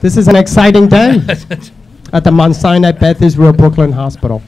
This is an exciting day at the Mount Sinai Beth Israel Brooklyn Hospital.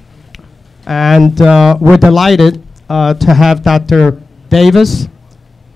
And uh, we're delighted uh, to have Dr. Davis,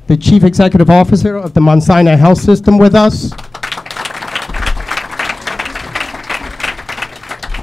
the Chief Executive Officer of the Mount Sinai Health System, with us.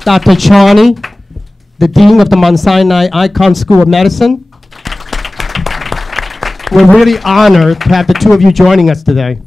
Dr. Charney, the Dean of the Mount Sinai Icahn School of Medicine. We're really honored to have the two of you joining us today.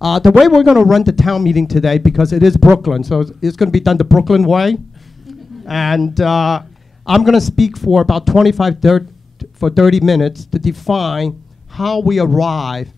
Uh, the way we're going to run the town meeting today, because it is Brooklyn, so it's, it's going to be done the Brooklyn way. and uh, I'm going to speak for about 25, 30, for 30 minutes to define how we arrive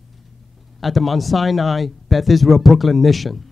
at the Mount Sinai Beth Israel Brooklyn mission.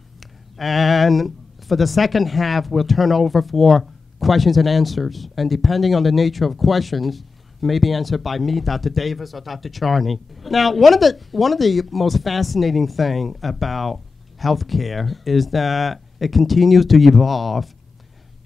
And for the second half, we'll turn over for questions and answers. And depending on the nature of questions, may be answered by me, Dr. Davis, or Dr. Charney. Now, one of the one of the most fascinating thing about healthcare is that it continues to evolve.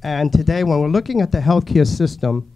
And today, when we're looking at the healthcare system,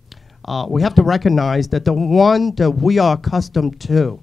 uh, we have to recognize that the one that we are accustomed to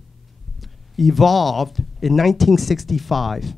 evolved in 1965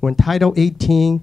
when Title 18,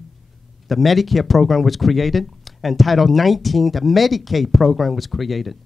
the Medicare program, was created, and Title 19, the Medicaid program, was created.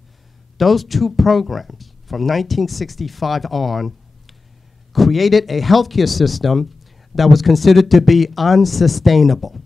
Those two programs from 1965 on created a healthcare system that was considered to be unsustainable.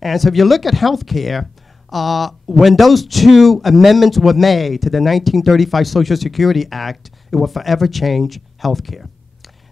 And so if you look at healthcare, uh, when those two amendments were made to the 1935 Social Security Act, it will forever change healthcare.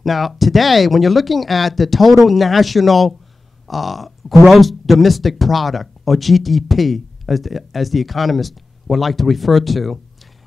Now, today, when you're looking at the total national uh, gross domestic product, or GDP, as the, as the economist would like to refer to,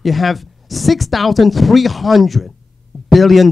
you have $6,300 billion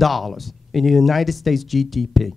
in the United States GDP.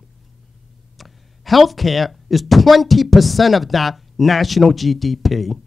Healthcare is 20% of that national GDP,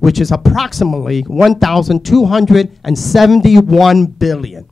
which is approximately 1,271 billion.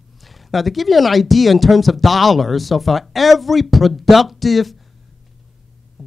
Now, to give you an idea in terms of dollars, so for every productive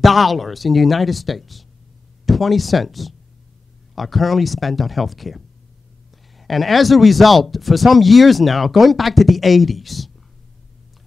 dollars in the United States, 20 cents are currently spent on healthcare. And as a result, for some years now, going back to the 80s,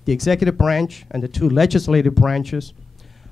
the executive branch and the two legislative branches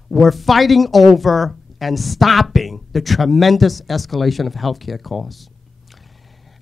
were fighting over and stopping the tremendous escalation of healthcare costs.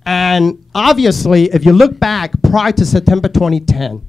And obviously, if you look back prior to September 2010,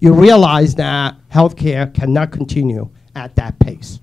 you realize that healthcare cannot continue at that pace.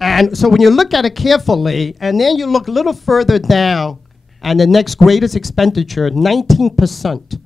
And so when you look at it carefully, and then you look a little further down, and the next greatest expenditure, 19%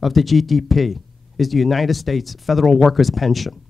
of the GDP, is the United States federal workers' pension.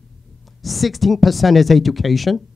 16% is education,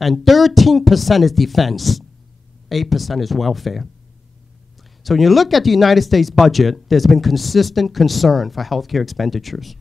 and 13% is defense. 8% is welfare. So when you look at the United States budget, there's been consistent concern for healthcare expenditures.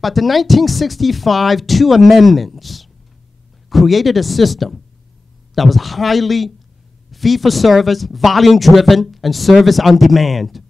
But the 1965 two amendments created a system that was highly fee for service, volume driven, and service on demand.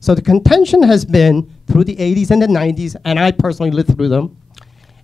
So the contention has been through the 80s and the 90s, and I personally lived through them,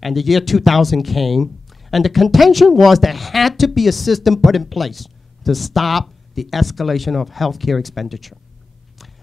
and the year 2000 came, and the contention was there had to be a system put in place to stop the escalation of healthcare expenditure.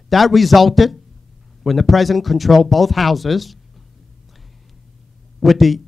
That resulted when the president controlled both houses with the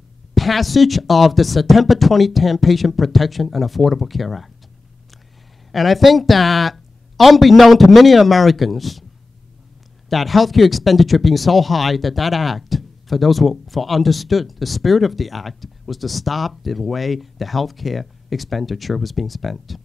passage of the September 2010 Patient Protection and Affordable Care Act. And I think that, unbeknown to many Americans, that healthcare expenditure being so high that that act, for those who for understood the spirit of the act, was to stop the way the healthcare expenditure was being spent.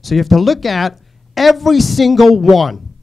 So you have to look at every single one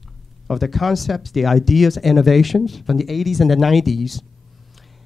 of the concepts, the ideas, innovations from the 80s and the 90s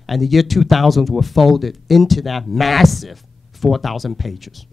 and the year 2000 were folded into that massive 4,000 pages.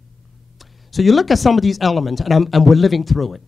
So you look at some of these elements, and, and we're living through it.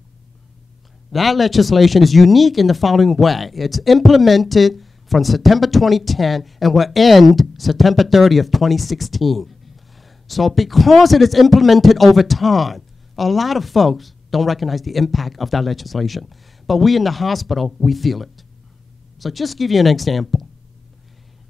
That legislation is unique in the following way. It's implemented from September 2010 and will end September 30th, 2016. So because it is implemented over time, a lot of folks don't recognize the impact of that legislation. But we in the hospital, we feel it. So just give you an example.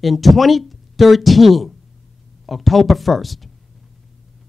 In 2013, October 1st,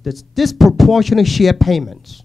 the disproportionate share payments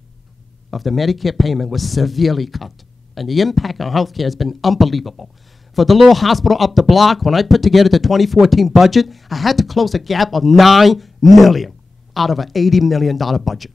of the Medicare payment was severely cut. And the impact on healthcare has been unbelievable. for the little hospital up the block, when I put together the 2014 budget, I had to close a gap of 9 million out of an $80 million budget.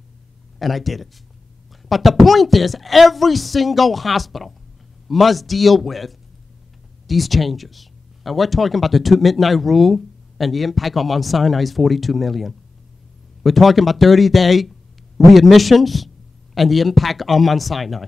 And I did it. But the point is, every single hospital must deal with these changes. And we're talking about the two midnight rule and the impact on Mount Sinai is 42 million. We're talking about 30-day readmissions and the impact on Mount Sinai.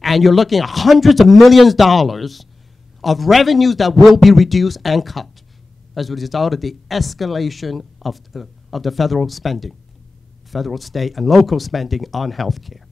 And you're looking at hundreds of millions of dollars of revenues that will be reduced and cut as a result of the escalation of the, of the federal spending, federal, state, and local spending on health care.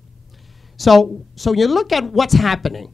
So, so you look at what's happening.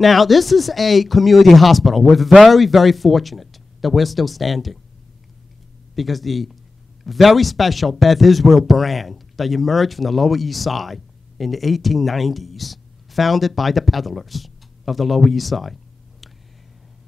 Now, this is a community hospital. We're very, very fortunate that we're still standing because the very special Beth Israel brand that emerged from the Lower East Side in the 1890s, founded by the peddlers of the Lower East Side.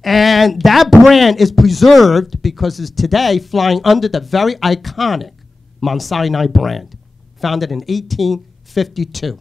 And that brand is preserved because it's today flying under the very iconic Mount Sinai brand, founded in 1852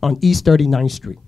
on East 39th Street.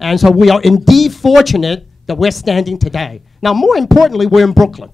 And so we are indeed fortunate that we're standing today. Now, more importantly, we're in Brooklyn.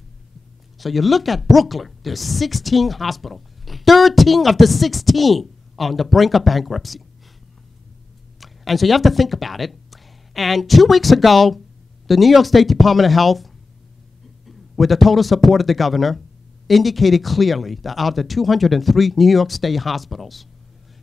So you look at Brooklyn, there's 16 hospitals. 13 of the 16 on the brink of bankruptcy. And so you have to think about it. And two weeks ago, the New York State Department of Health, with the total support of the governor, indicated clearly that out of the 203 New York State hospitals,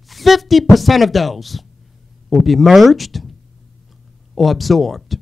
50% of those will be merged or absorbed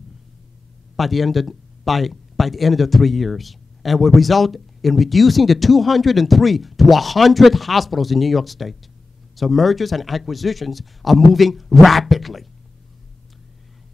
by the end of, by, by the, end of three years and will result in reducing the 203 to 100 hospitals in New York State. So mergers and acquisitions are moving rapidly.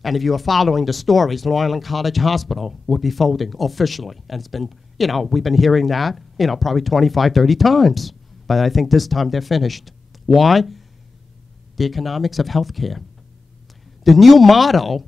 And if you are following the stories, Long Island College Hospital will be folding officially. And it's been, you know, we've been hearing that, you know, probably 25, 30 times. But I think this time they're finished. Why? The economics of healthcare. The new model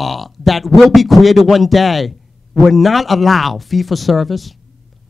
uh, that will be created one day will not allow fee for service,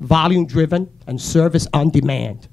volume driven, and service on demand.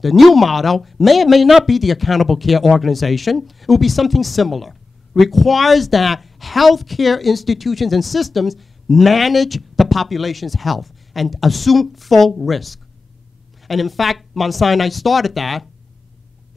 The new model may or may not be the accountable care organization. It will be something similar requires that healthcare institutions and systems manage the population's health and assume full risk. And in fact, Mount Sinai started that,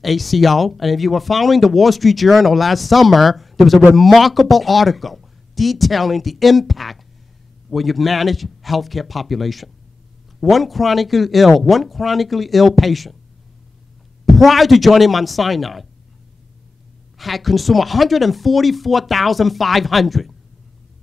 ACO, and if you were following the Wall Street Journal last summer, there was a remarkable article detailing the impact when you manage healthcare population. One chronically ill, one chronically ill patient, prior to joining Mount Sinai, had consumed 144,500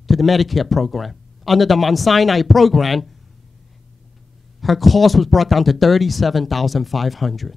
to the Medicare program. Under the Mount Sinai program, her cost was brought down to 37,500.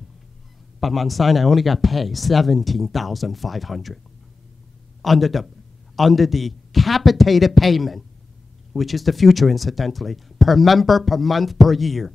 But Mount Sinai only got paid 17,500 under the, under the capitated payment, which is the future incidentally, per member, per month, per year.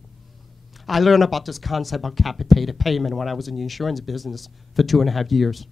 I learned about this concept of capitated payment when I was in the insurance business for two and a half years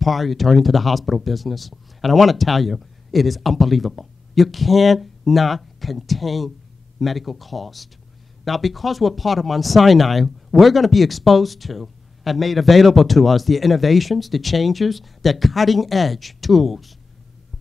prior to turning to the hospital business. And I want to tell you, it is unbelievable. You cannot contain medical cost. Now, because we're part of Mount Sinai, we're going to be exposed to and made available to us the innovations, the changes, the cutting edge tools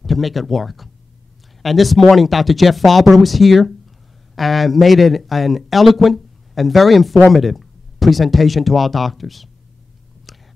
to make it work. And this morning, Dr. Jeff Farber was here and made an, an eloquent and very informative presentation to our doctors.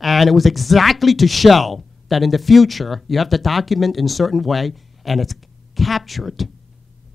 And it was exactly to show that in the future, you have to document in a certain way, and it's captured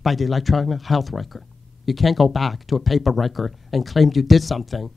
by the electronic health record. You can't go back to a paper record and claim you did something.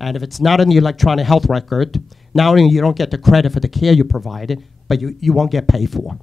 And if it's not in the electronic health record, not only you don't get the credit for the care you provided, but you, you won't get paid for.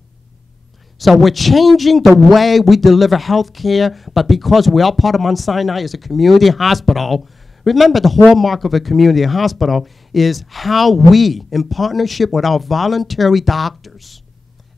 So we're changing the way we deliver health care, but because we are part of Mount Sinai as a community hospital, Remember, the hallmark of a community hospital is how we, in partnership with our voluntary doctors,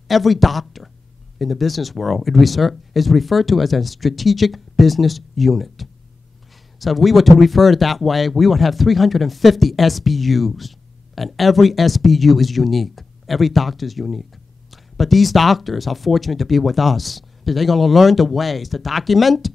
every doctor in the business world is referred to as a strategic business unit. So if we were to refer it that way, we would have 350 SBUs, and every SBU is unique. Every doctor is unique. But these doctors are fortunate to be with us they're going to learn the ways to document,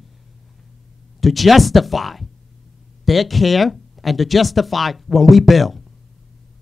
to justify, their care and to justify when we bill.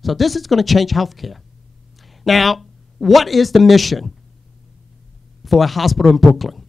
So this is going to change healthcare. Now, what is the mission for a hospital in Brooklyn.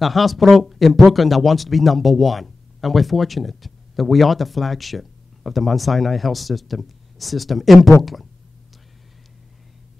A hospital in Brooklyn that wants to be number one. And we're fortunate that we are the flagship of the Mount Sinai Health System, system in Brooklyn.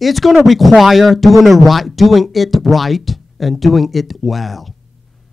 It's going to require doing it right, doing it right and doing it well.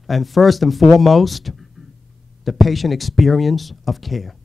And first and foremost, the patient experience of care.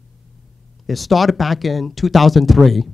It started back in 2003.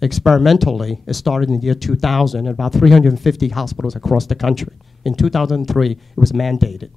Experimentally, it started in the year 2000 at about 350 hospitals across the country. In 2003, it was mandated.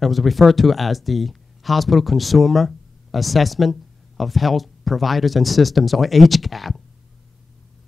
It was referred to as the Hospital Consumer Assessment of Health Providers and Systems, or HCAP.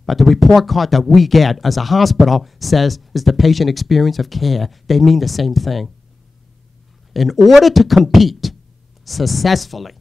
But the report card that we get as a hospital says is the patient experience of care. They mean the same thing. In order to compete successfully,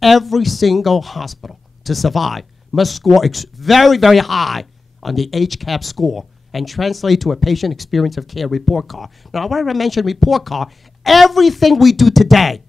every single hospital to survive must score very, very high on the HCAP score and translate to a patient experience of care report card. Now, I want to mention report card, everything we do today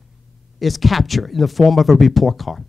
is captured in the form of a report card.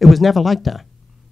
It was never like that.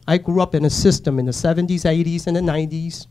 I grew up in a system in the 70s, 80s, and the 90s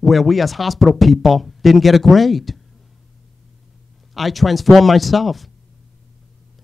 where we as hospital people didn't get a grade. I transformed myself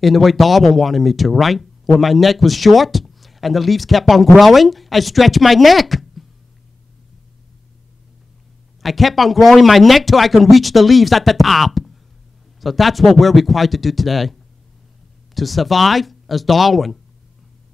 in the way Darwin wanted me to, right? When my neck was short and the leaves kept on growing, I stretched my neck. I kept on growing my neck till I can reach the leaves at the top. So that's what we're required to do today. To survive, as Darwin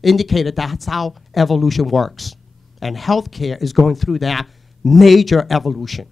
indicated, that's how evolution works. And healthcare is going through that major evolution.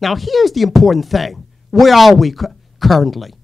Now, here's the important thing. Where are we currently?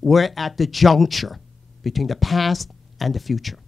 We're at the juncture between the past and the future.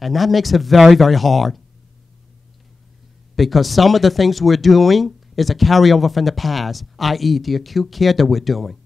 And that makes it very, very hard. Because some of the things we're doing is a carryover from the past, i.e., the acute care that we're doing.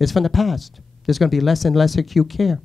It's from the past. There's going to be less and less acute care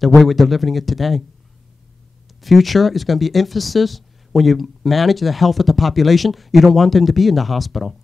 the way we're delivering it today. Future is going to be emphasis when you manage the health of the population, you don't want them to be in the hospital.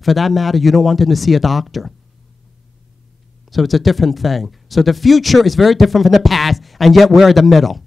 For that matter, you don't want them to see a doctor. So it's a different thing. So the future is very different from the past, and yet we're in the middle.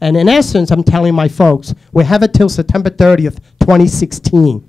And in essence, I'm telling my folks, we have it till September 30th, 2016.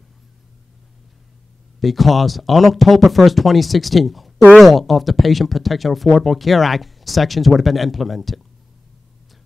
Because on October 1st, 2016, all of the Patient Protection Affordable Care Act sections would have been implemented.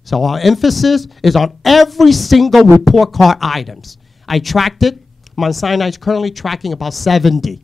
So our emphasis is on every single report card items. I tracked it. Mount Sinai is currently tracking about 70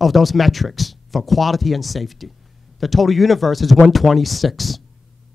of those metrics for quality and safety. The total universe is 126.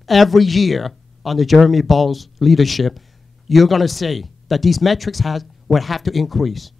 Every year under Jeremy Boal's leadership, you're going to see that these metrics has, will have to increase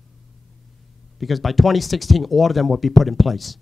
because by 2016, all of them will be put in place.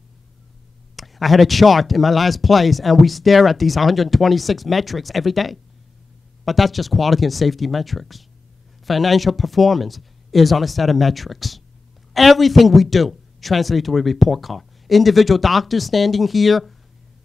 I had a chart in my last place, and we stare at these 126 metrics every day. But that's just quality and safety metrics. Financial performance is on a set of metrics. Everything we do translates to a report card. Individual doctors standing here,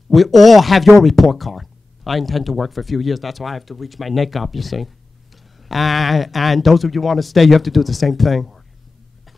we all have your report card. I intend to work for a few years. That's why I have to reach my neck up, you see. Uh, and those of you who want to stay, you have to do the same thing.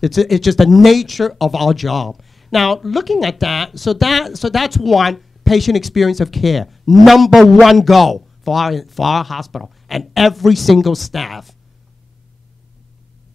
It's, a, it's just the nature of our job. Now, looking at that, so, that, so that's one, patient experience of care. Number one goal for our, for our hospital. And every single staff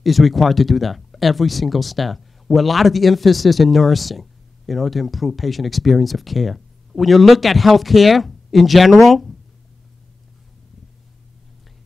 is required to do that. Every single staff. With a lot of the emphasis in nursing, you know, to improve patient experience of care. When you look at healthcare in general,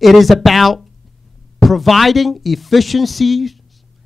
it is about providing efficiencies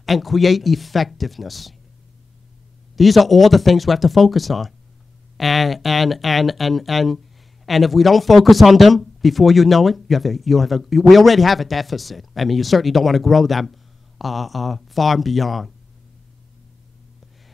and create effectiveness. These are all the things we have to focus on. And, and, and, and, and, and if we don't focus on them, before you know it, you have a, you have a, we already have a deficit. I mean, you certainly don't want to grow them uh, uh, far and beyond.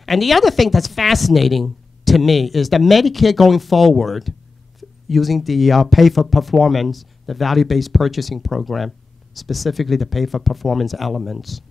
And the other thing that's fascinating to me is that Medicare going forward, using the uh, pay for performance, the value based purchasing program, specifically the pay for performance elements,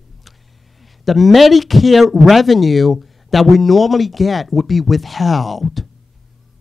the Medicare revenue that we normally get would be withheld.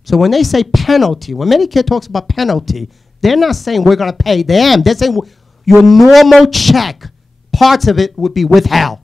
So when they say penalty, when Medicare talks about penalty, they're not saying we're going to pay them. They're saying your normal check, parts of it would be withheld.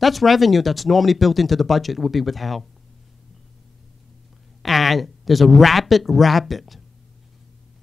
That's revenue that's normally built into the budget would be withheld. And there's a rapid, rapid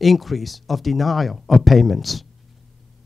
increase of denial of payments.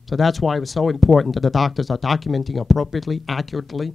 So that's why it was so important that the doctors are documenting appropriately, accurately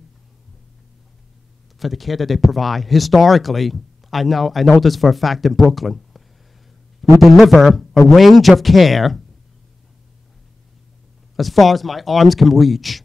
for the care that they provide. Historically, I know, I know this for a fact in Brooklyn. We deliver a range of care as far as my arms can reach.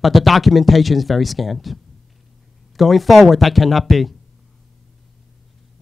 But the documentation is very scant. Going forward, that cannot be.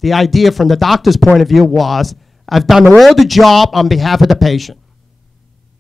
The idea from the doctor's point of view was, I've done all the job on behalf of the patient.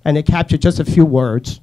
And they captured just a few words.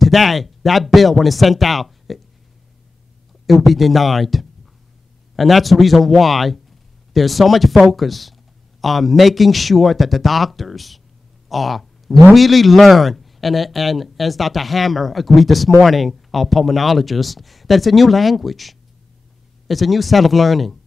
Today, that bill, when it's sent out, it, it will be denied. And that's the reason why there's so much focus on making sure that the doctors are really learn. And, and as Dr. Hammer agreed this morning, our pulmonologist, that it's a new language. It's a new set of learning.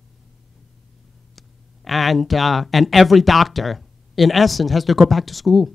And, uh, and every doctor, in essence, has to go back to school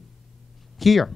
here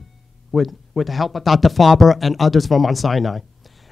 with, with the help of Dr. Faber and others from Mount Sinai.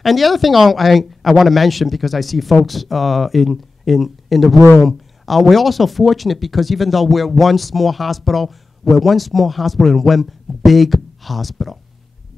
And the other thing I, I, I want to mention, because I see folks uh, in, in, in the room, uh, we're also fortunate because even though we're one small hospital, we're one small hospital and one big hospital.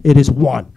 It is one.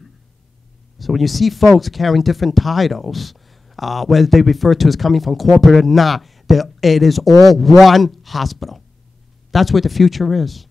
So when you see folks carrying different titles, uh, whether they refer to as coming from corporate or not, it is all one hospital. That's where the future is.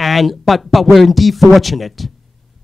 And, but, but we're indeed fortunate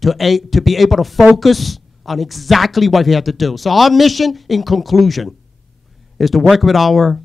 to, a, to be able to focus on exactly what we have to do. So our mission, in conclusion, is to work with our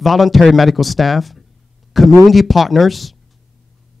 voluntary medical staff, community partners,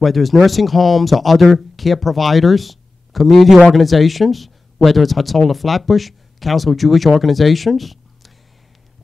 whether it's nursing homes or other care providers, community organizations, whether it's Hatzolah Flatbush, Council of Jewish Organizations,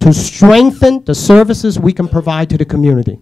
to strengthen the services we can provide to the community.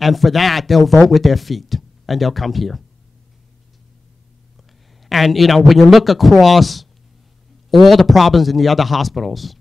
And for that, they'll vote with their feet and they'll come here. And you know, when you look across all the problems in the other hospitals,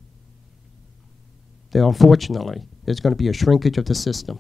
there unfortunately there's going to be a shrinkage of the system.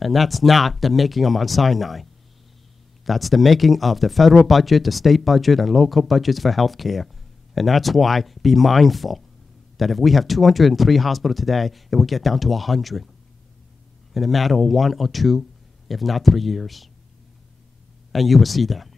And that's not the making of Mount Sinai. That's the making of the federal budget, the state budget, and local budgets for health care. And that's why be mindful that if we have 203 hospitals today, it will get down to 100 in a matter of one or two, if not three years. And you will see that.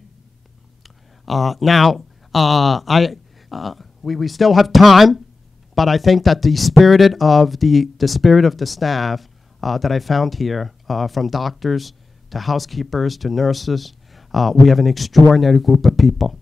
Uh, now, uh, I, uh, we, we still have time, but I think that the spirit of the, the spirit of the staff uh, that I found here, uh, from doctors to housekeepers to nurses, uh, we have an extraordinary group of people.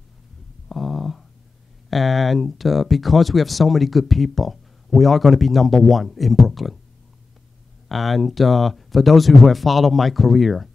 and because we have so many good people, we are going to be number one in Brooklyn. And uh, for those who have followed my career,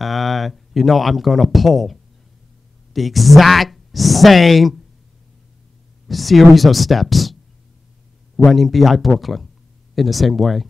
uh, you know I'm going to pull the exact same series of steps running BI Brooklyn in the same way.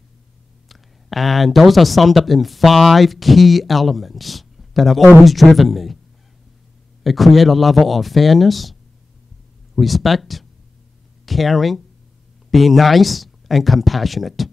And those are summed up in five key elements that have always driven me. It create a level of fairness, respect, caring, being nice, and compassionate.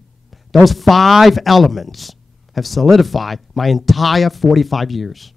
Those five elements have solidified my entire 45 years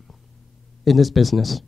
in this business.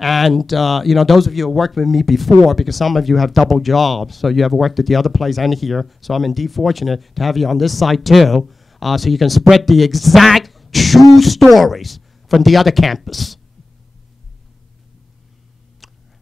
And uh, you know, those of you who worked with me before, because some of you have double jobs, so you have worked at the other place and here. So I'm indeed fortunate to have you on this side too, uh, so you can spread the exact true stories from the other campus.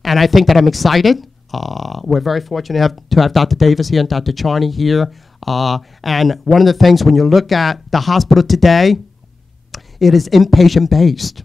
And I think that I'm excited. Uh, we're very fortunate to have, to have Dr. Davis here and Dr. Charney here. Uh, and one of the things when you look at the hospital today, it is inpatient based.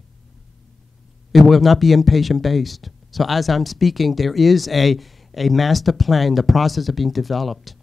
It will not be inpatient based. So as I'm speaking, there is a, a master plan, the process of being developed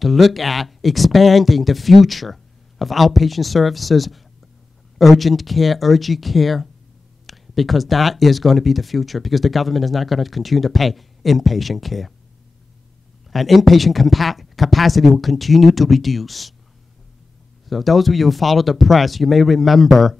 to look at expanding the future of outpatient services, urgent care, urgent care, because that is going to be the future because the government is not going to continue to pay inpatient care and inpatient capacity will continue to reduce. So those of you who follow the press, you may remember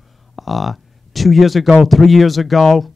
uh, two years ago, three years ago,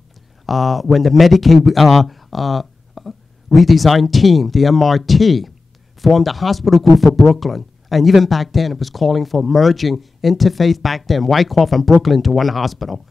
uh, when the Medicaid uh, uh redesign team, the MRT, formed a hospital group for Brooklyn. And even back then, it was calling for merging interfaith back then, Wyckoff and Brooklyn to one hospital.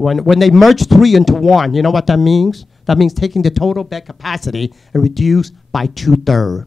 When, when they merge three into one, you know what that means? That means taking the total bed capacity and reduce by two-thirds.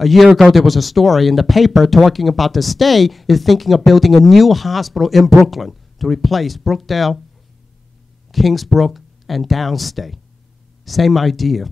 A year ago, there was a story in the paper talking about the state is thinking of building a new hospital in Brooklyn to replace Brookdale, Kingsbrook, and Downstate. Same idea,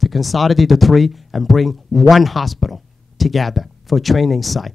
to consolidate the three and bring one hospital together for a training site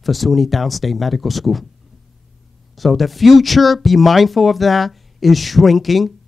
for SUNY Downstate Medical School. So the future, be mindful of that, is shrinking.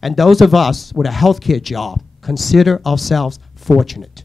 And those of us with a healthcare job consider ourselves fortunate.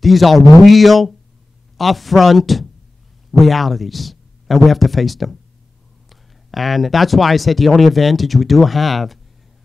These are real, upfront realities, and we have to face them. And that's why I said the only advantage we do have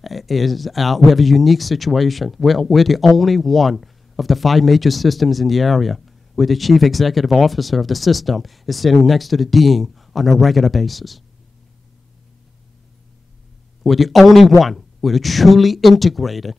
uh, is uh, we have a unique situation. We're, we're the only one of the five major systems in the area where the chief executive officer of the system is sitting next to the dean on a regular basis. We're the only one with a truly integrated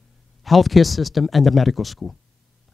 healthcare system and the medical school.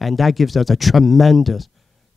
And that gives us a tremendous,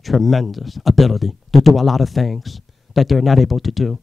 tremendous ability to do a lot of things that they're not able to do.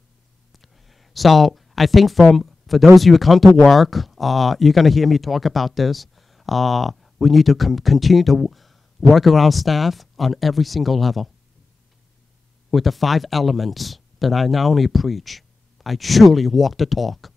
So I think from, for those of you who come to work, uh, you're going to hear me talk about this. Uh, we need to continue to work our staff on every single level with the five elements that I not only preach, I truly walk the talk.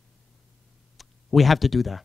We have to do that.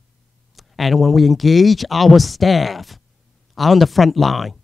And when we engage our staff on the front line,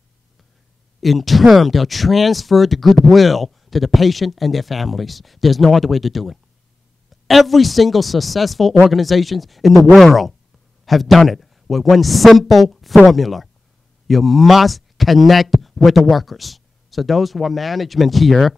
in turn, they'll transfer the goodwill to the patient and their families. There's no other way to do it. Every single successful organizations in the world have done it with one simple formula. You must connect with the workers. So those who are management here,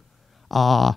uh,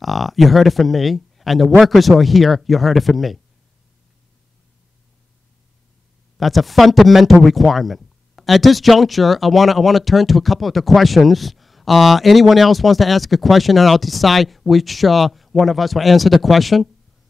uh, you heard it from me, and the workers who are here, you heard it from me. That's a fundamental requirement. At this juncture, I want to I wanna turn to a couple of the questions. Uh, anyone else wants to ask a question, and I'll decide which uh, one of us will answer the question.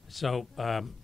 So, um,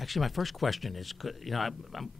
actually, my first question is, you know, I, I'm,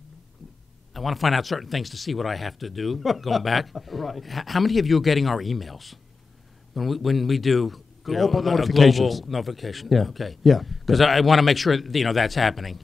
I want to find out certain things to see what I have to do going back. Right. H- how many of you are getting our emails when we when we do you know, Global a- a notifications. global notification? Yeah. Okay. Yeah. Because I, I want to make sure that, you know that's happening,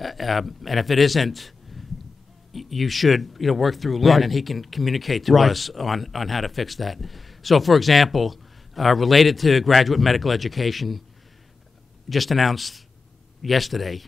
uh, um, and if it isn't, you should you know work through Lin Right. and he can communicate to Right. us on on how to fix that. So, for example, uh, related to graduate medical education, just announced yesterday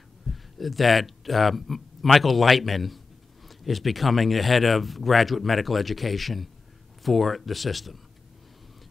that um, Michael Leitman is becoming the head of graduate medical education for the system.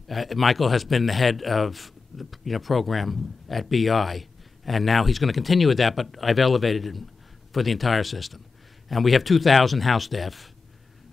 Uh, Michael has been the head of the you know program at BI, and now he's going to continue with that. But I've elevated him for the entire system, and we have 2,000 house staff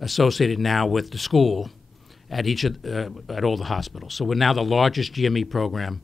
associated now with the school at each of, uh, at all the hospitals. So we're now the largest GME program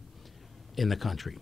in the country.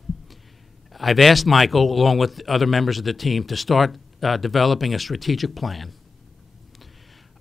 I've asked Michael, along with other members of the team, to start uh, developing a strategic plan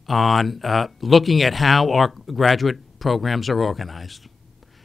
on uh, looking at how our graduate programs are organized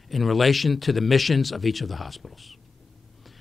in relation to the missions of each of the hospitals.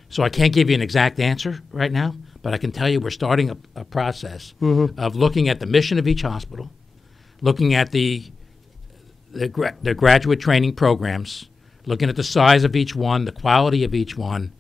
So I can't give you an exact answer right now, but I can tell you we're starting a, a process of looking at the mission of each hospital, looking at the the, gra- the graduate training programs, looking at the size of each one, the quality of each one,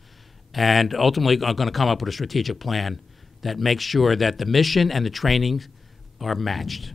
and ultimately are going to come up with a strategic plan that makes sure that the mission and the training are matched,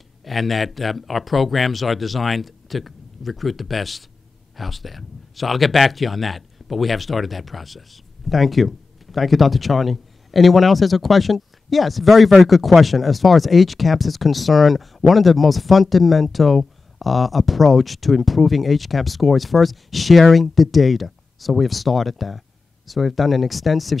and that um, our programs are designed to recruit the best house staff. So I'll get back to you on that, but we have started that process. Thank you. Thank you, Dr. Charney. Anyone else has a question? Yes, very, very good question. As far as age HCAHPS is concerned, one of the most fundamental uh, approach to improving HCAP score is first sharing the data. So we have started that. So we've done an extensive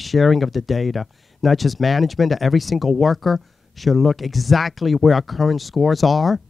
sharing of the data, not just management, every single worker should look exactly where our current scores are.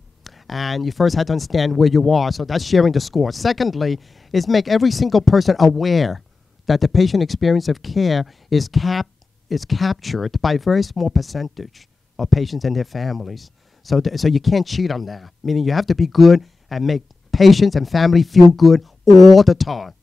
And you first have to understand where you are. So that's sharing the score. Secondly, is make every single person aware that the patient experience of care is cap is captured by a very small percentage of patients and their families. So, th- so you can't cheat on that. Meaning you have to be good and make patients and family feel good all the time,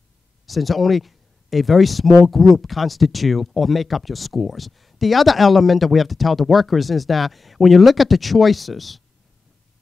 since only a very small group constitute or make up your scores. The other element that we have to tell the workers is that when you look at the choices,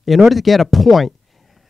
in order to get a point,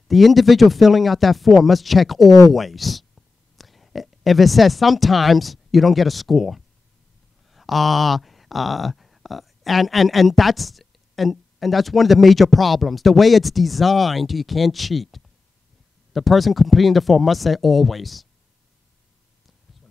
the individual filling out that form must check always. If it says sometimes, you don't get a score. Uh, uh, uh, and and and that's and and that's one of the major problems. The way it's designed, you can't cheat. The person completing the form must say always.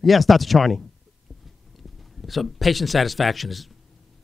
Yes, Dr. Charney. So patient satisfaction is,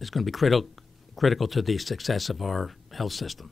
is going to be critical critical to the success of our health system.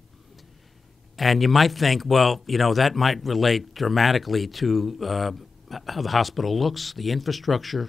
And you might think, well, you know, that might relate dramatically to uh, how the hospital looks, the infrastructure.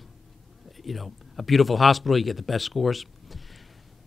You know, a beautiful hospital, you get the best scores.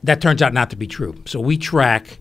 That turns out not to be true. So we track,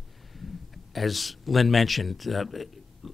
as Lin mentioned, uh,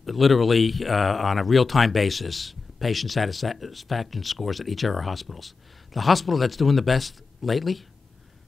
literally uh, on a real time basis, patient satisfaction scores at each of our hospitals. The hospital that's doing the best lately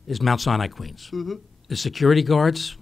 is Mount Sinai Queens. Mm-hmm. The security guards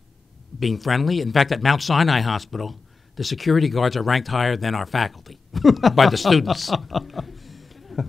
being friendly. In fact, at Mount Sinai Hospital, the security guards are ranked higher than our faculty by the students.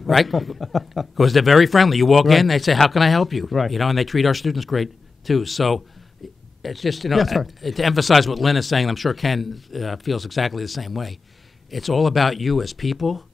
right? Because they're very friendly. You walk Right. in, they say, "How can I help you?" Right. You know, and they treat our students great too. So it's just you know uh, to emphasize what Lin is saying. I'm sure Ken uh, feels exactly the same way. It's all about you as people,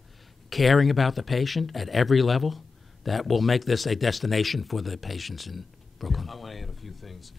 caring about the patient at every level. That will make this a destination for the patients in Brooklyn. I want to add a few things.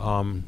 Um,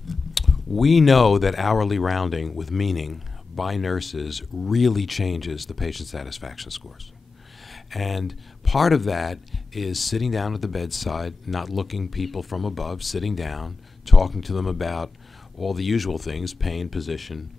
we know that hourly rounding with meaning by nurses really changes the patient satisfaction scores. And part of that is sitting down at the bedside, not looking people from above, sitting down, talking to them about all the usual things pain, position,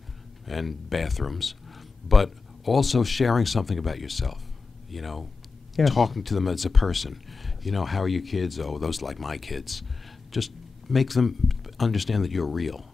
and bathrooms, but also sharing something about yourself. You know, Yes. talking to them as a person. You know, how are your kids? Oh, those are like my kids. Just make them understand that you're real.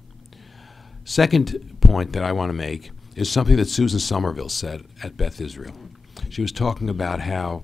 Second point that I want to make is something that Susan Somerville said at Beth Israel. She was talking about how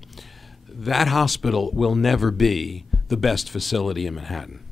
that hospital will never be the best facility in Manhattan.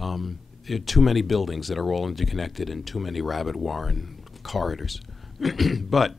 Um, there are too many buildings that are all interconnected and too many rabbit warren corridors. but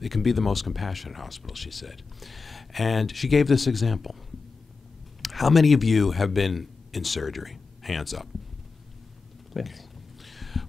it can be the most compassionate hospital, she said. And she gave this example. How many of you have been in surgery? Hands up. Yes.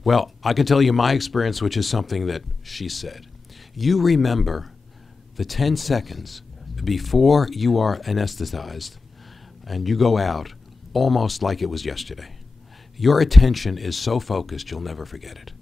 Well, I can tell you my experience, which is something that she said. You remember the 10 seconds before you are anesthetized and you go out almost like it was yesterday. Your attention is so focused, you'll never forget it.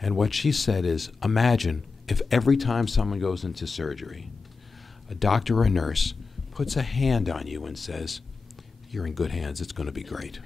And what she said is imagine if every time someone goes into surgery, a doctor or a nurse puts a hand on you and says, You're in good hands, it's going to be great.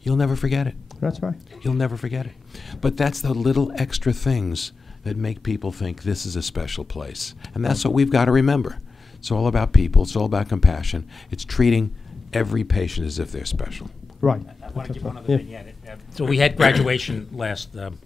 You'll never forget it. That's right. You'll never forget it. But that's the little extra things that make people think this is a special place. And that's what we've got to remember. It's all about people, it's all about compassion. It's treating every patient as if they're special. Right. I want to give one other Yeah. vignette. Uh, So we had graduation last um,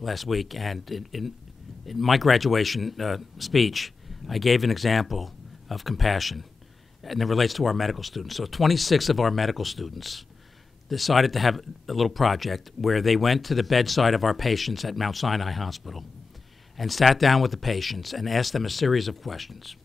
last week, and in, in, in my graduation uh, speech, I gave an example of compassion, and it relates to our medical students. So 26 of our medical students decided to have a little project where they went to the bedside of our patients at Mount Sinai Hospital and sat down with the patients and asked them a series of questions,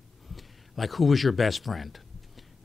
like who was your best friend?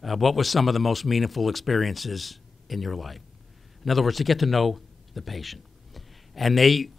Uh, what were some of the most meaningful experiences in your life? In other words, to get to know the patient. And they,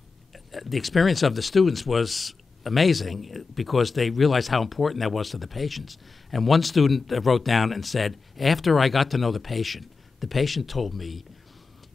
the experience of the students was amazing because they realized how important that was to the patients. And one student wrote down and said, after I got to know the patient, the patient told me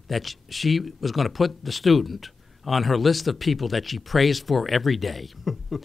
that she was going to put the student on her list of people that she prays for every day.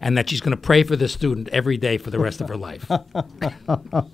and that she's going to pray for the student every day for the rest of her life.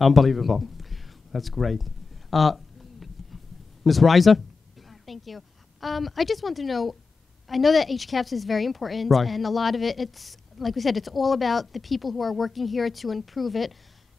Unbelievable. That's great. Uh, Ms. Reiser? Uh, Thank you. Um, I just want to know, I know that HCAHPS is very important, Right. and a lot of it, it's like we said, it's all about the people who are working here to improve it.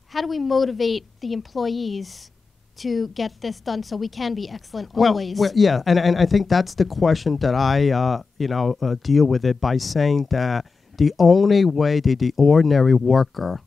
How do we motivate the employees to get this done so we can be excellent always? Well, yeah, and, and I think that's the question that I, uh, you know, uh, deal with it by saying that the only way that the ordinary worker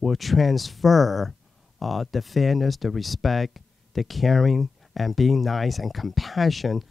will transfer uh, the fairness, the respect, the caring, and being nice and compassion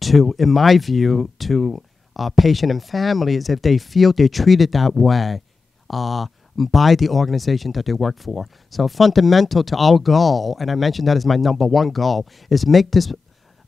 to, in my view, to uh, patient and family is if they feel they're treated that way uh, by the organization that they work for. So fundamental to our goal, and I mentioned that as my number one goal, is make this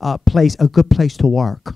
uh, place a good place to work.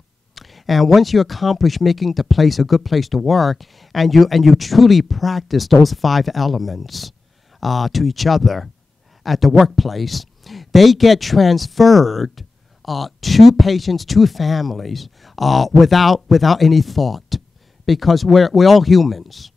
And once you accomplish making the place a good place to work, and you and you truly practice those five elements uh, to each other at the workplace, they get transferred uh, patients, to families, uh, without, without any thought. Because we're, we're all humans.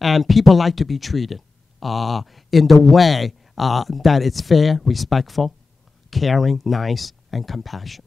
And people like to be treated uh, in the way uh, that it's fair, respectful, caring, nice, and compassion.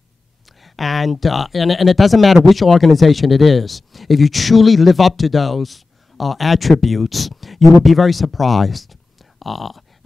And, uh, and, and it doesn't matter which organization it is. If you truly live up to those uh, attributes, you will be very surprised.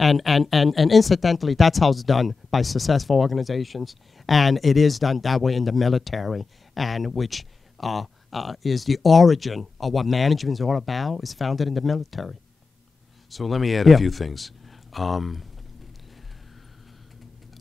And, and, and, and incidentally, that's how it's done by successful organizations. And it is done that way in the military, and which uh, uh, is the origin of what management is all about, is founded in the military. So let me add Yeah. a few things. Um,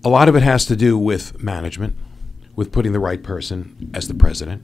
a lot of it has to do with management, with putting the right person as the president,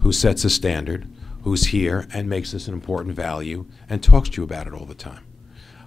who sets a standard, who's here and makes this an important value and talks to you about it all the time.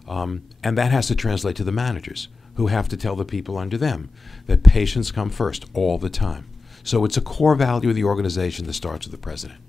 Um, and that has to translate to the managers, who have to tell the people under them that patients come first all the time. So it's a core value of the organization that starts with the president.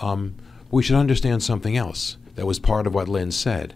Um, we should understand something else that was part of what Lin said.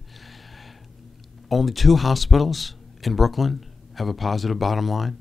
Only two hospitals in Brooklyn have a positive bottom line.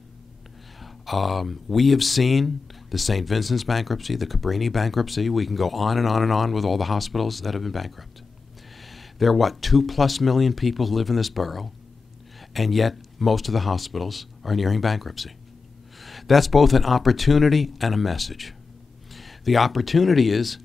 Um, we have seen the St. Vincent's bankruptcy, the Cabrini bankruptcy. We can go on and on and on with all the hospitals that have been bankrupt. There are, what, two plus million people who live in this borough, and yet most of the hospitals are nearing bankruptcy. That's both an opportunity and a message. The opportunity is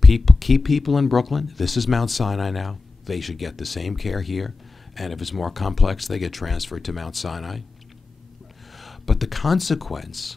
peop keep people in Brooklyn. This is Mount Sinai now. They should get the same care here. And if it's more complex, they get transferred to Mount Sinai. But the consequence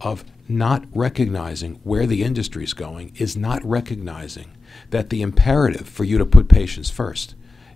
of not recognizing where the industry is going is not recognizing that the imperative for you to put patients first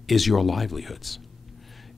is your livelihoods.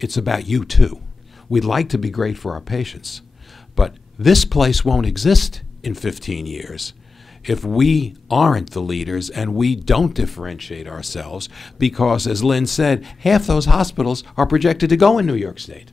It's about you too. We'd like to be great for our patients, but this place won't exist in 15 years if we aren't the leaders and we don't differentiate ourselves because, as Lin said, half those hospitals are projected to go in New York State.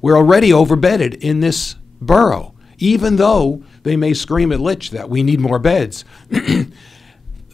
We're already overbedded in this borough, even though they may scream at Litch that we need more beds. the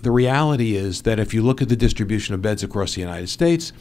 reality is that if you look at the distribution of beds across the United States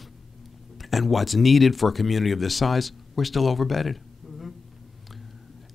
and what's needed for a community of this size, we're still overbedded.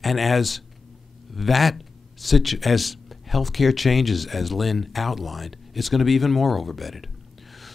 And as that situ- as healthcare changes, as Lin outlined, it's going to be even more overbedded.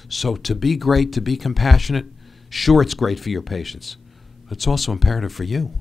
So to be great, to be compassionate, sure, it's great for your patients. But it's also imperative for you.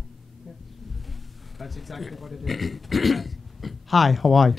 That's exactly what it is. Hi, how are you?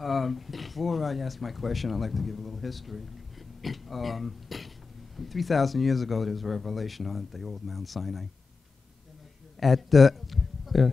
Um, Before I ask my question, I'd like to give a little history. Um, 3,000 years ago, there was a revelation on the old Mount Sinai. At the Yeah.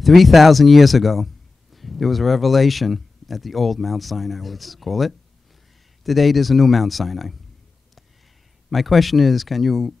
3,000 years ago, there was a revelation at the old Mount Sinai, let's call it. Today, there's a new Mount Sinai. My question is, can you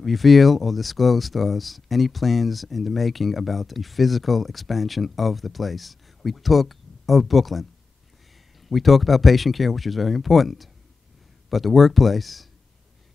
reveal or disclose to us any plans in the making about a physical expansion of the place? We talk of Brooklyn. We talk about patient care, which is very important. But the workplace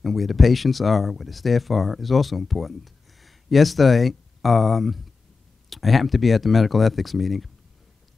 and where the patients are, where the staff are, is also important. Yesterday, um, I happened to be at the medical ethics meeting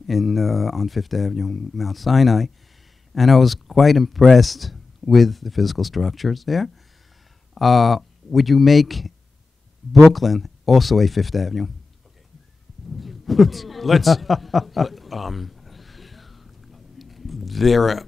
in uh, on Fifth Avenue, Mount Sinai, and I was quite impressed with the physical structures there. Uh, would you make Brooklyn also a Fifth Avenue? Let's. let- um, there are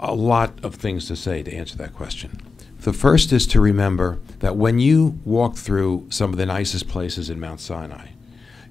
a lot of things to say to answer that question. The first is to remember that when you walked through some of the nicest places in Mount Sinai,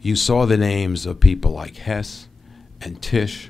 you saw the names of people like Hess and Tisch,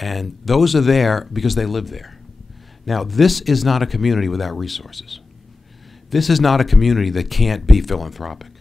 and those are there because they live there. Now, this is not a community without resources. This is not a community that can't be philanthropic.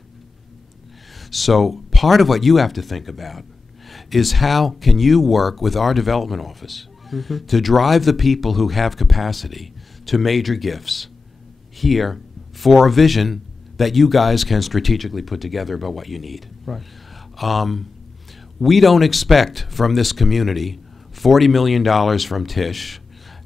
So part of what you have to think about is how can you work with our development office to drive the people who have capacity to major gifts here for a vision that you guys can strategically put together about what you need. Right. Um, we don't expect from this community $40 million from Tisch,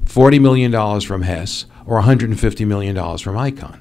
$40 million from Hess, or $150 million from Icahn.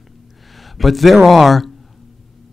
But there are,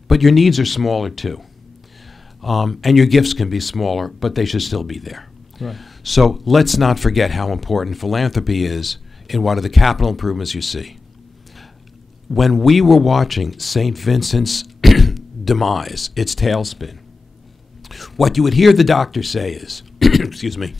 but your needs are smaller too. Um, and your gifts can be smaller, but they should still be there. Right. So let's not forget how important philanthropy is in what are the capital improvements you see. when we were watching St. Vincent's demise, its tailspin, what you would hear the doctor say is, excuse me,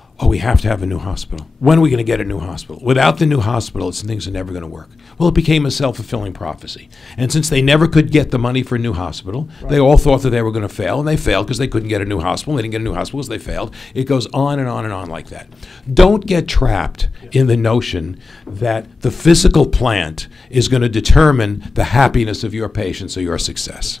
oh, we have to have a new hospital. When are we going to get a new hospital? Without the new hospital, things are never going to work. Well, it became a self fulfilling prophecy. And since they never could get the money for a new hospital, they all thought that they were going to fail, and they failed because they couldn't get a new hospital. They didn't get a new hospital because they failed. It goes on and on and on like that. Don't get trapped in the notion that the physical plant is going to determine the happiness of your patients or your success.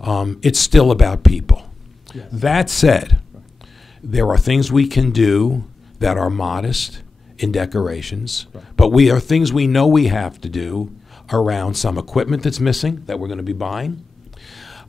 Um, it's still about people. That said, there are things we can do that are modest in decorations, but we are things we know we have to do around some equipment that's missing that we're going to be buying,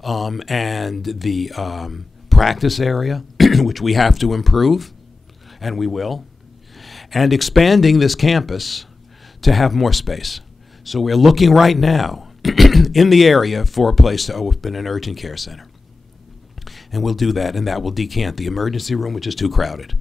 um, and the um, practice area, which we have to improve, and we will, and expanding this campus to have more space. So we're looking right now in the area for a place to open an urgent care center and we'll do that, and that will decant the emergency room, which is too crowded.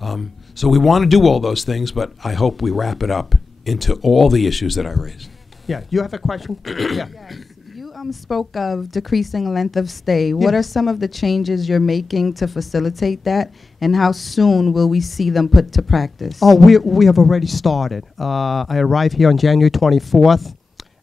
Um, so we want to do all those things, but I hope we wrap it up into all the issues that I raised. Yeah, you have a question? Yeah. Yes, you um, spoke of decreasing length of stay. What Yeah. are some of the changes you're making to facilitate that, and how soon will we see them put to practice? Oh, we, we have already started. Uh, I arrived here on January 24th,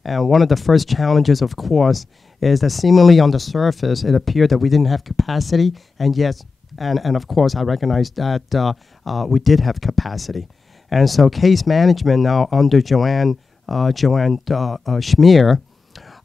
and one of the first challenges, of course, is that seemingly on the surface, it appeared that we didn't have capacity, and yes, and, and of course, I recognize that uh, uh, we did have capacity. And so case management now under Joanne, uh, Joanne uh, uh, Schmier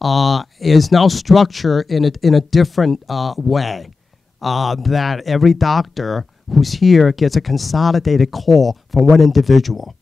uh, is now structured in a, in a different way. That every doctor who's here gets a consolidated call from one individual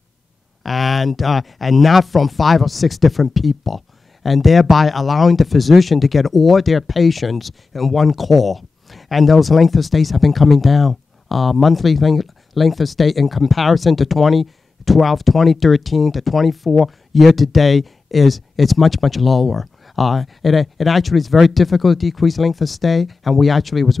and, and not from five or six different people, and thereby allowing the physician to get all their patients in one call. And those length of stays have been coming down. Uh, monthly length, length of stay in comparison to 2012, 2013 to 24 year to date is it's much much lower. Uh, it, it actually is very difficult to decrease length of stay, and we actually was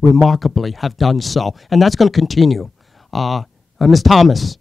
remarkably have done so, and that's going to continue. Uh, uh, Ms. Thomas.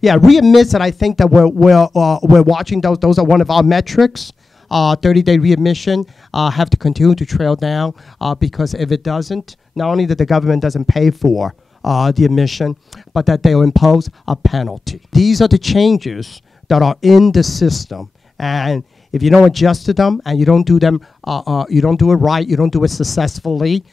Yeah, readmits, and I think that we're, we're, uh, we're watching those. Those are one of our metrics. Uh, 30-day readmission uh, have to continue to trail down uh, because if it doesn't, not only that the government doesn't pay for uh, the admission, but that they'll impose a penalty. These are the changes that are in the system, and if you don't adjust to them and you don't do them, uh, uh, you don't do it right, you don't do it successfully,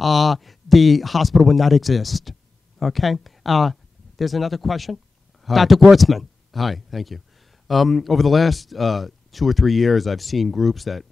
uh, the hospital will not exist. Okay. Uh, there's another question. Hi. Dr. Gortzman. Hi, thank you. Um, over the last uh, two or three years, I've seen groups that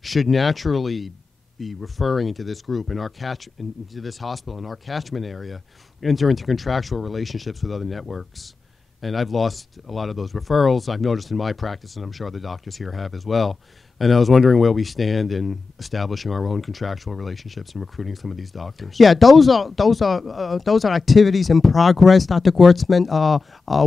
should naturally be referring into this group in our catch into this hospital in our catchment area, enter into contractual relationships with other networks, and I've lost a lot of those referrals. I've noticed in my practice, and I'm sure other doctors here have as well. And I was wondering where we stand in establishing our own contractual relationships and recruiting some of these doctors. Yeah, those are those are uh, those are activities in progress, Dr. Gortzman. Uh, uh,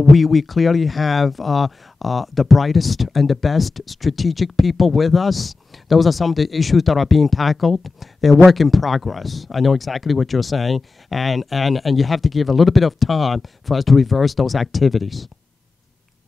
we we clearly have uh, uh, the brightest and the best strategic people with us. Those are some of the issues that are being tackled. They're work in progress. I know exactly what you're saying, and and and you have to give a little bit of time for us to reverse those activities.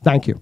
Thank you.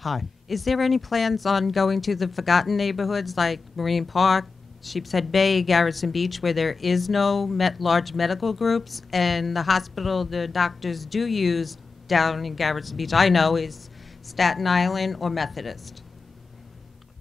Hi. Is there any plans on going to the forgotten neighborhoods like Marine Park, Sheepshead Bay, Gerritsen Beach, where there is no met large medical groups, and the hospital the doctors do use down in Gerritsen Beach, I know, is Staten Island or Methodist?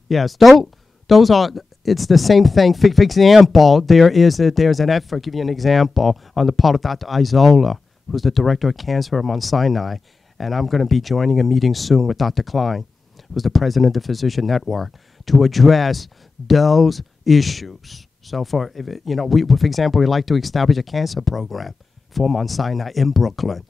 Yes, though those are it's the same thing. For, for example, there is a, there's an effort. Give you an example on the part of Dr. Isola, who's the director of cancer at Mount Sinai, and I'm going to be joining a meeting soon with Dr. Klein, who's the president of the Physician Network, to address those issues. So, for if it- you know, we, for example, we like to establish a cancer program for Mount Sinai in Brooklyn,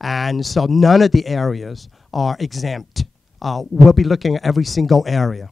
and so none of the areas are exempt. Uh, we'll be looking at every single area.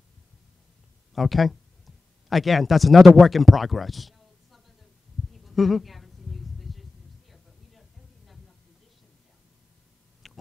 Okay? Again, that's another work in progress. Mhm.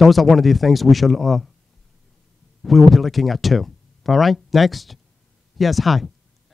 Those are one of the things we should, uh, we will be looking at too. All right, next. Yes, hi.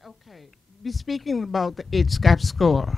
Okay, be speaking about the HCAHPS score.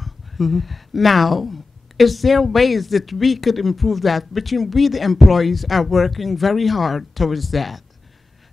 Now, is there ways that we could improve that? Between we, the employees, are working very hard towards that.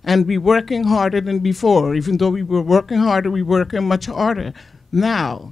And we're working harder than before. Even though we were working harder, we're working much harder now.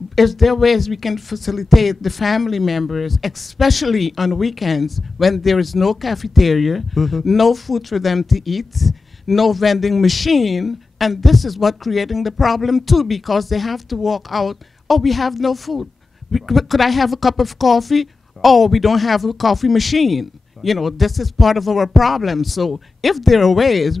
Is there ways we can facilitate the family members, especially on weekends when there is no cafeteria, mm-hmm. no food for them to eat, no vending machine, and this is what creating the problem too because they have to walk out. Oh, we have no food. We, Could I have a cup of coffee? Oh, we don't have a coffee machine. You know, this is part of our problem. So if there are ways,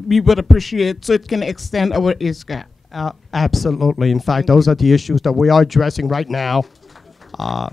we would appreciate so it can extend our age gap. Uh, Absolutely. In fact, those are the issues that we are addressing right now. Uh,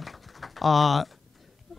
uh,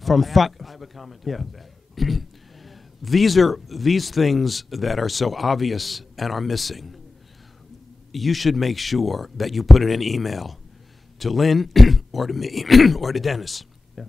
From fact, I have a comment Yeah. about that. these are these things that are so obvious and are missing. You should make sure that you put it in email to Lin or to me or to Dennis. Yeah.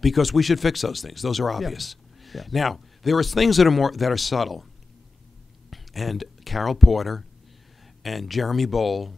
because we should fix those things. Those are obvious. Yes. Now, there are things that are more that are subtle. And Carol Porter and Jeremy Boal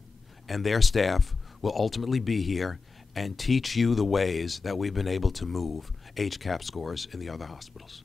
and their staff will ultimately be here and teach you the ways that we've been able to move HCAHPS scores in the other hospitals.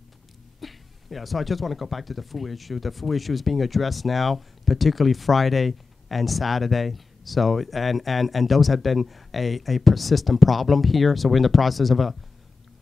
Yeah, so I just want to go back to the food issue. The food issue is being addressed now, particularly Friday and Saturday. So, and, and, and those have been a, a persistent problem here. So we're in the process of, a,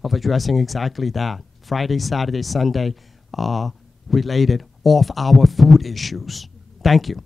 of addressing exactly that. Friday, Saturday, Sunday, uh, related off our food issues. Thank you.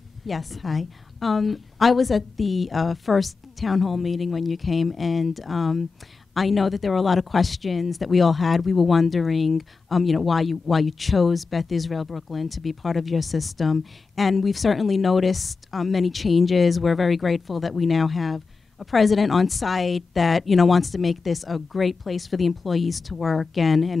Yes, hi. Um, I was at the uh, first town hall meeting when you came, and um, I know that there were a lot of questions that we all had. We were wondering, um, you know, why you why you chose Beth Israel Brooklyn to be part of your system, and we've certainly noticed um, many changes. We're very grateful that we now have a president on site that you know wants to make this a great place for the employees to work and and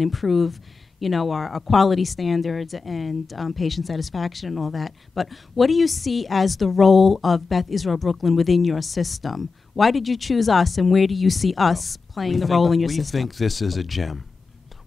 improve you know, our, our quality standards and um, patient satisfaction and all that. But what do you see as the role of Beth Israel Brooklyn within your system? Why did you choose us, and where do you see us playing We the role in your we system? think this is a gem.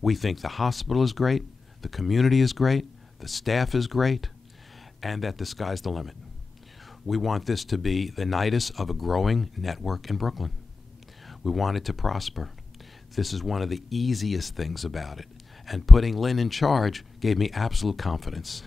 We think the hospital is great, the community is great, the staff is great, and that the sky's the limit. We want this to be the nidus of a growing network in Brooklyn. We want it to prosper. This is one of the easiest things about it. And putting Lin in charge gave me absolute confidence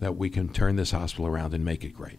that we can turn this hospital around and make it great.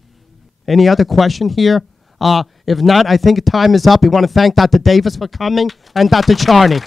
Any other question here? Uh, if not, I think time is up. We want to thank Dr. Davis for coming and Dr. Charney.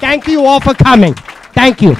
Thank you all for coming. Thank you.